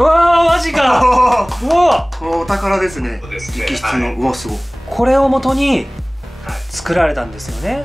うわーマジか。うわこれお宝ですね。直筆の、はい。うわすごい。これをもとにはい。作られたんですよね。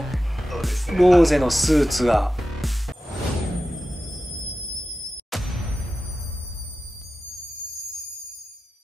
そうですね。ローゼのスーツが。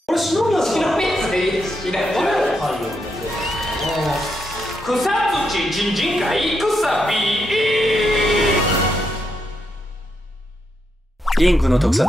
これ忍びは好きなメスでいない。草土じんじんがいくさびリンクの特撮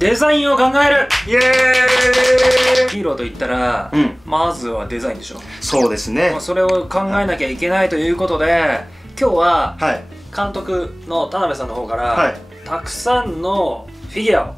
デザインを考える。イエーイ。ヒーローと言ったら、うん。まずはデザインでしょ。そうですね。まあそれを考えなきゃいけないということで今日ははい。監督の田辺さんの方から、はい。たくさんのフィギュアを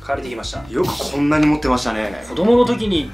借りてきました。よくこんなに持ってましたね。子供の時に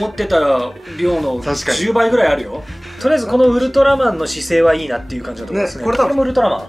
持ってた量の 確かに。10倍ぐらいあるよ。とりあえずこのウルトラマンの姿勢はいいなっていう感じのところですね。ねこれ多分もウルトラマン？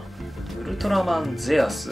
ウルトラマンゼアス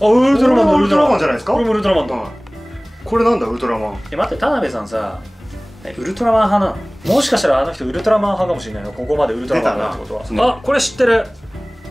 あウルトラマンだウルトラマン。じゃないですか？これもウルトラマンだ、はい。これなんだウルトラマン。え待って田辺さんさえウルトラマン派なのもしかしたらあの人ウルトラマン派かもしれないの？ここまでウルトラマンだってことは。あこれ知ってる。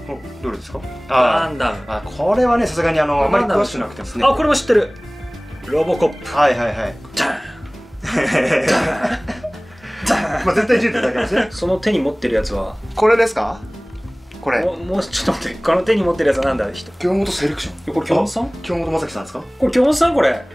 おどれですか？ガンダム。あこれはねさすがにあのあまり詳しくなくても。ねあこれも知ってる。ロボコップ。はいはいはい。ダン。まあ絶対10点だけですね。その手に持ってるやつは。これですか？これ。もうもうちょっと待ってこの手に持ってるやつはなんだ人。京本セレクション。これ京本さん？京本正樹さんですか？これ京本さん？これ。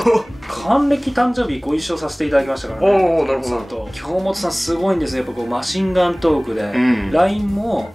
還暦誕生日ご一緒させていただきましたからね。おおなるほど京本さんすごいんですよ。やっぱこうマシンガントークで、うん。LINE も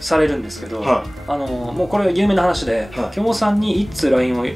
されるんですけど、はあのもうこれは有名な話で、はい。京本さんに1通 LINE を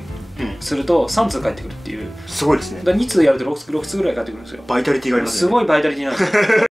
すると3通返ってくるっていう。すごいですね。だ2通やると 6, 6通ぐらい返ってくるんですよ。バイタリティがありますよね。すごいバイタリティなんですよ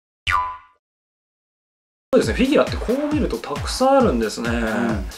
ですねフィギュアってこう見るとたくさんあるんですね、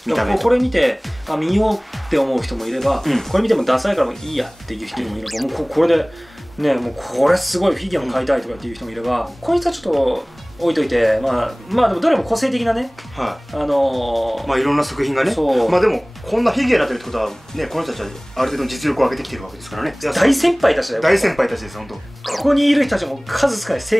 見た目だか。らこれ見てあ見ようって思う人もいれば、うん。これ見てもダサいからもういいやっていう人もいれば、もうここれでねもうこれすごいフィギュアも買いたいとかっていう人もいれば、こいつはちょっと置いといてまあまあでもどれも個性的なねはあのいまあいろんな作品がねそう。まあでもこんなフィギュアになってるってことはねこの人たちはある程度の実力を上げてきてるわけですからね。大先輩たちだよ大先輩たちです本当ここにいる人たちも数少ない成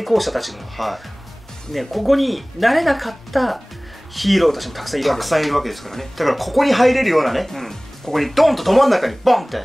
功者たちのはいねここになれなかったヒーローたちもたくさんいるわけ。ですさんいるわけですからね。だからここに入れるようなねうん。ここにドンとど真ん中にボンって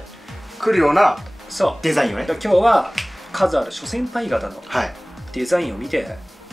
来るようなそう。デザインをね。だから今日は数ある諸先輩方のはい。デザインを見て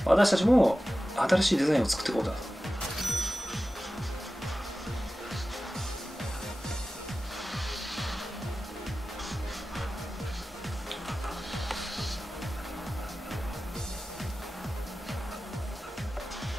私たちも新しいデザインを作っていこうだと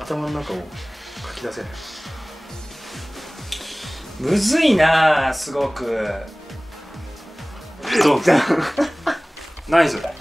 頭の中を書き出せない。むずいなあすごく。どう何それ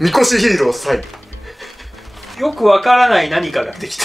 みこしヒーローサイよくわからない何かができた。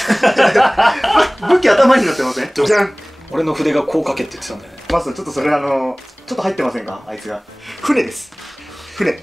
武器頭になってません？じゃん。俺の筆がこう書けって言ってたんだよ。ねまずちょっとそれあのちょっと入ってませんか？あいつが。船です。船。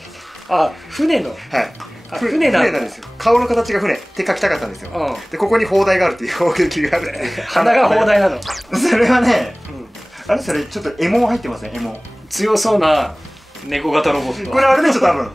あ船の？はい船なんだですよ。顔の形が船。って書きたかったんですよ、うん。でここに砲台があるっていう砲撃がある 鼻が砲台なの、それはねうん、あれそれちょっとエモン入ってますねエモ。ン強そうな猫型ロボット。これあれでしょ多分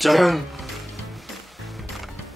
じゃん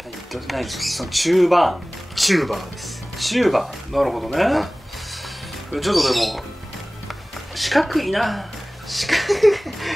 何ど何その中盤チューバーです。チューバー。なるほどね、ちょっとでも四角いな。四角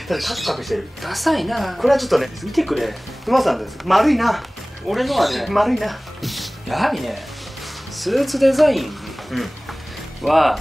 だってカクカクしてる。ダサいな。これはちょっとね見てくれ馬さんです。丸いな。俺のはね丸いな。やはりねスーツデザインうんは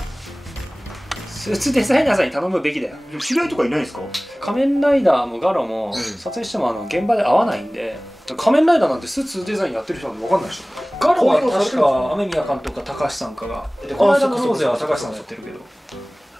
スーツデザイナーさんに頼むべきだよ。知り合いとかいないんですか？仮面ライダーもガロもうん。撮影してもあの現場で合わないんで仮面ライダーなんてスーツデザインやってる人なんて分かんないでしょ。ガロは確か雨宮監督か高橋さんかがでこの間のローゼは高橋さんがやってるけど。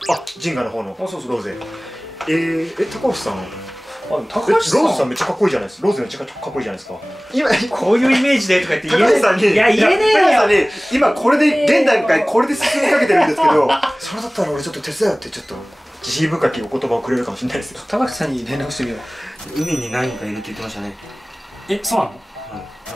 あジンガの方の。あそうそう。ローゼ。えー、え高橋さんあ高橋さん。ローズさんめっちゃかっこいいじゃないです。かローズめっちゃかっこいいじゃないですか。今こういうイメージでとか言って言 え高橋さんにい。や言えねえよ。高橋さんに今これで現段階これで進みかけてるんですけど それだったら俺ちょっと手伝うってちょっと自信深きお言葉をくれるかもしれないですよ。高橋さんに連絡してみよう。海に何か入れて言ってましたね。えそうなの？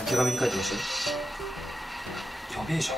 手紙に書いてましたよ。やべえじゃん。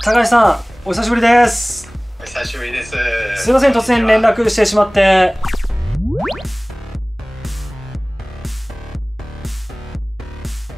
高橋さんお久しぶりです。お久しぶりです。すいません突然連絡してしまって。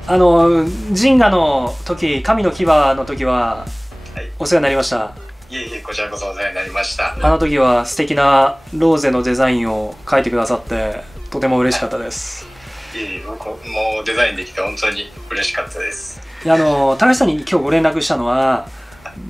あのジンガの時神の牙の時ははい。お世話になりました。いえいえこちらこそお世話になりました。あの時は素敵なローゼのデザインを描いてくださってとても嬉しかったです。いえいえ僕もうデザインできて本当に嬉しかったです。いやあの高橋さんに今日ご連絡したのは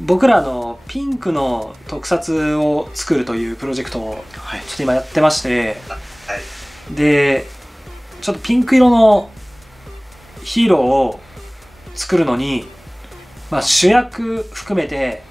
僕らのピンクの特撮を作るというプロジェクトをはい。ちょっと今やってましてはい。でちょっとピンク色のヒーローを作るのに、まあ、主役含めて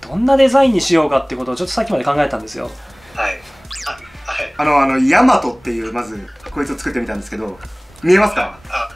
どんなデザインにしようかっていうことをちょっとさっきまで考えたんですよ。はい。あはい。あのあのヤマトっていうまずこいつを作ってみたんですけど見えますか？あ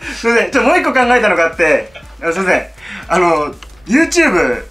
すいません。ちょもう一個考えたのがあってあすいません。あの YouTube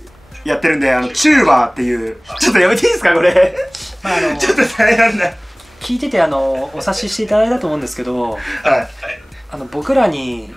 やってるんであのチューバーっていう。ちょっとやめていいですかこれ？まああのちょっと大変だ聞いててあのお察ししていただいたと思うんですけどはい。あの僕らに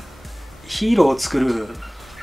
ヒーローを作る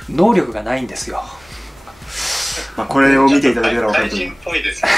能力がないんですよ。まあこれを見ていただけたら分かると思怪人っぽいですね。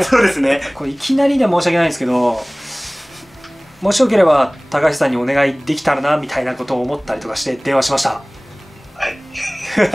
う そうですね。これいきなりで申し訳ないんですけどもしよければ高橋さんにお願いできたらなみたいなことを思ったりとかして電話しました。はい。いえや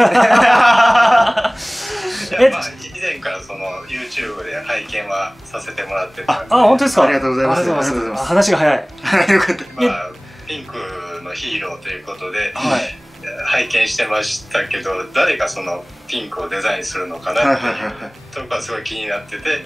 まあ以前からその YouTube で拝見はさせてもらってたんで。あ本当ですか？ありがとうございます。ありがとうございます。あ話が早いはい。よかった。まあピンクのヒーローということで、はい。拝見してましたけど誰がそのピンクをデザインするのかなっていうとこがすごい気になってて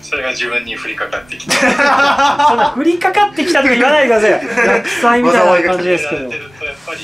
それが自分に降りかかってきて そんな降りかかってきたとか言わないでください みたいな感じですけど。やってるとやっぱり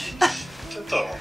ちょっと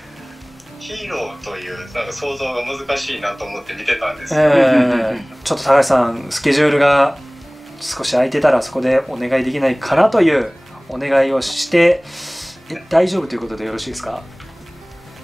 ヒーローというなんか想像が難しいなと思って見てたんですよ、えーちょっと高橋さんスケジュールが少し空いてたらそこでお願いできないかなというお願いをしてえ大丈夫ということでよろしいですか？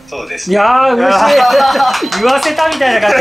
いそうです。ねやー嬉しい言わせたみたいな感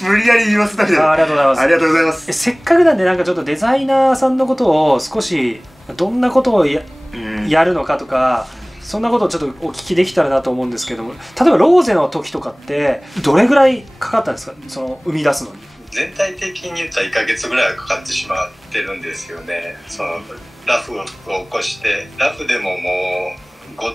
じ 無理やり言わせたみたいなありがとうございます。ありがとうございます。えせっかくなんでなんかちょっとデザイナーさんのことを少しどんなことをやうん。やるのかとかそんなことをちょっとお聞きできたらなと思うんですけども例えばローゼの時とかってどれぐらいかかったんですか？その生み出すのに。全体的に言ったら1ヶ月ぐらいはかかってしまってるんですよね。そのラフを起こしてラフでももう5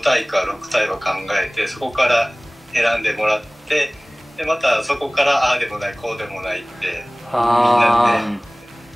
体か6体は考えてそこから選んでもらってでまたそこからああでもないこうでもないってあみんな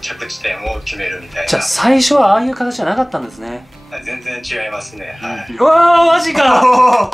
着地点を決めるみたいな。じゃあ最初はああいう形じゃなかったんですね。全然違いますね、はい、うわーマジか。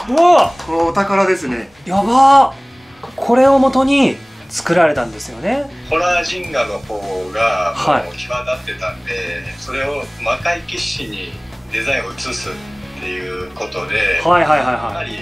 おうわー。これお宝ですね。やばー。これを元に作られたんですよね。ホラージンガの方がはい。もう際立ってたんで、それを魔界騎士にデザインを移すっていうことで、はいはいはいかはないり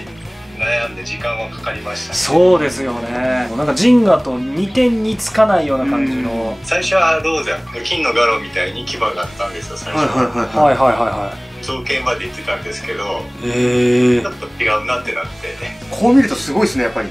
悩んで時間はかかりました、ね、そうですよね。なんかジンガと似て似つかないような感じの。最初はローゼ金のガロみたいに牙があったんですよ最初は、はいはいはいはい。はいは。いはい造形まで言ってたんですけどええちょっと違うなってなって。こう見るとすごいですねやっぱり。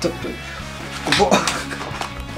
ちょっとこ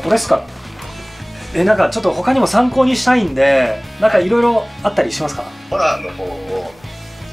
これっすか？えなんかちょっと他にも参考にしたいんでなんかいろいろあったりしますか？ホラーの方を。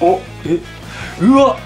おえうわ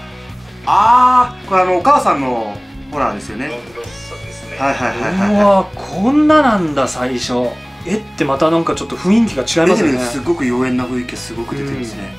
ああこれあのお母さんのホラーですよね。ノンロッソですね、はいはいうはいはい。わこんななんだ最初。えってまたなんかちょっと雰囲気が違いますよね。すごく妖艶な雰囲気がすごく出てるんですね、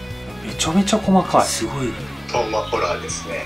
めちゃめちゃ細かい。すごい。トーマホラーですね。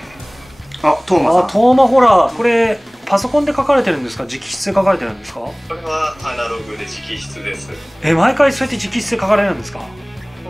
あトーマさん。あトーマホラー。これパソコンで書かれてるんですか？直筆で書かれてるんですか？これはアナログで直筆です。え毎回そうやって直筆で書かれるんですか？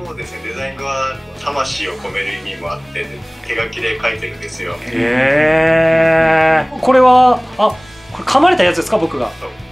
そうですね。デザインは魂を込める意味もあって手書きで書いてるんですよ。へえこれはあこれ噛まれたやつですか僕が？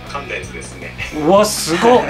噛んだやつですね。うわすごっ。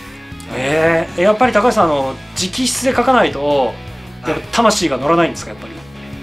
えー、やっぱり高橋さんあの直筆で書かないとやっぱ魂が乗らないんですかやっぱり？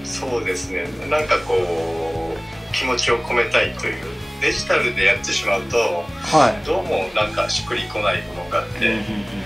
そうですね。なんかこう気持ちを込めたいというデジタルでやってしまうとはい。どうもなんかしっくりこないものがあって、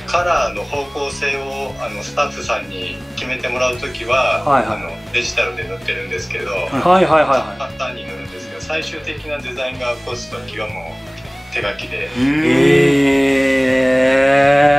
カラーの方向性をあのスタッフさんに決めてもらう時は、はいはい。あのデジタルで塗ってるんですけど、はいはいはいは簡単に塗るんですけど最終的なデザインが起こす時はもう手書きで。い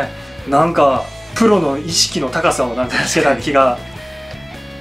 えー、なんかプロの意識の高さをなんかつけた気が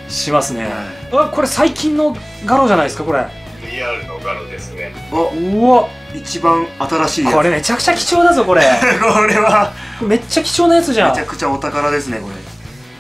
しますね。あこれ最近のガロじゃないですかこれ VR のガロですね。おうわ。一番新しいやつ。これめちゃくちゃ貴重だぞこれ。これは。めっちゃ貴重なやつじゃん。めちゃくちゃお宝ですねこれ。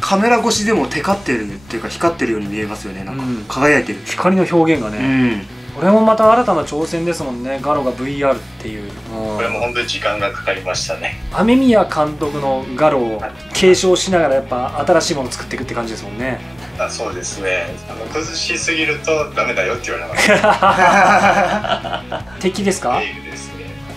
カメラ越しでもテカってるっていうか光ってるように見えますよね。なんかうん。輝いてる。光の表現がうね、ん。これもまた新たな挑戦ですもんねガロが VR っていう。これも本当に時間がかかりましたね。雨宮監督のガロを継承しながらやっぱ新しいものを作っていくって感じですもんねあそうですね。あの崩しすぎるとダメだよって言われました。敵ですか？ですね。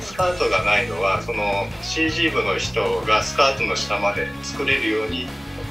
スカートがないのはその CG 部の人がスカートの下まで作れるように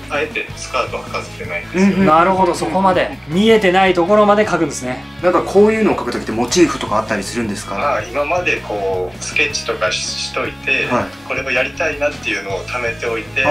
あえてスカートを履かせてないんですよ、うんなるほど。そこまで。見えてないところまで描くんですね。なんかこういうのを描く時ってモチーフとかあったりするんですか？まあ今までこうスケッチとかししといて、はい。これをやりたいなっていうのを貯めておいて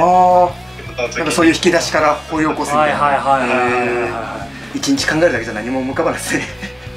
なんかそういう引き出しから掘り起こすみはいたいなはいはいはいはいはいへはー一日考えるだけじゃ何も浮かばないですね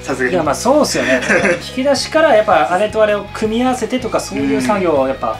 さすがにいいやまあそうっすよね引き出しからやっぱあれとあれを組み合わせてとかそういう作業をやっぱ、なん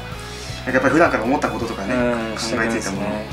かやっぱり普段から思ったこととかね、うん考えついたもの、ですね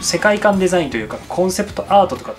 世界観デザインというかコンセプトアートとかっ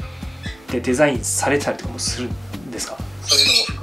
てデザインされてたりとかもするん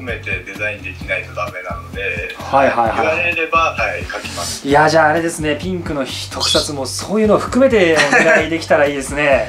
含めてデザインできないとダメなのではいはいはい。言われればはい書きます。いやじゃああれですね。ピンクの特撮もそういうのを含めてお願いできたらいいですね。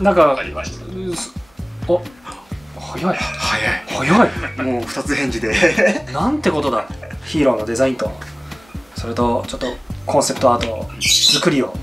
なんかわかりました。お早い。早早い。いもう二つ返事で。なんてことだ。ヒーローのデザインと。それとちょっとコンセプトアート作りを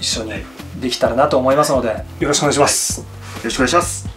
一緒にできたらなと思いますので。よろしくお願いします。よろしくお願いします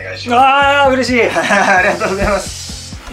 お願いします。ああ嬉しい。い ありがとうございます。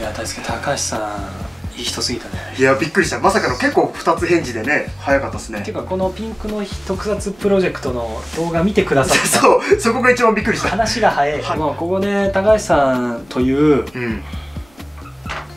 や大輔高橋さんいい人すぎたね。いやびっくりした。まさかの結構二つ返事でね早かったですね。ていうかこのピンクの特撮プロジェクトの動画見てくださった。そうそこが一番びっくりした。話が早い、まあ、ここで高橋さんという、うん。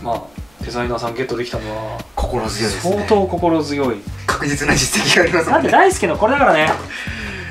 まあ、デザイナーさんゲットできたのは心強いですね。相当心強い。確実な実績がありますもんね。だって大輔のこれだからね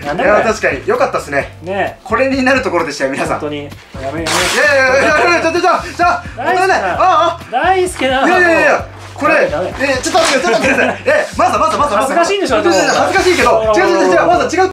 なんいだこれ。や確かに。良かったですね。ねこれになるところでしたよ皆さん。本当に。やめやめいやいやいやいやちょっとちょっとちょっと大好きだ待ってああ。大輔だいやいやいやいやこれえダメダメ。ちょっと待ってくださいちょっと待ってください。えまずまずまず恥ずかしいんでしょちょっと。待って恥ずかしいけど。違う違う違う。違うまず違う。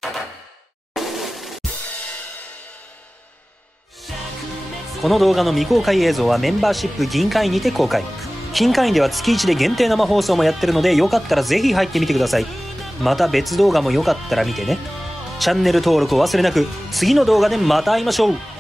この動画の未公開映像はメンバーシップ銀会にて公開。金会員では月1で限定生放送もやってるのでよかったらぜひ入ってみてください。また別動画もよかったら見てねチャンネル登録を忘れなく次の動画でまた会いましょう。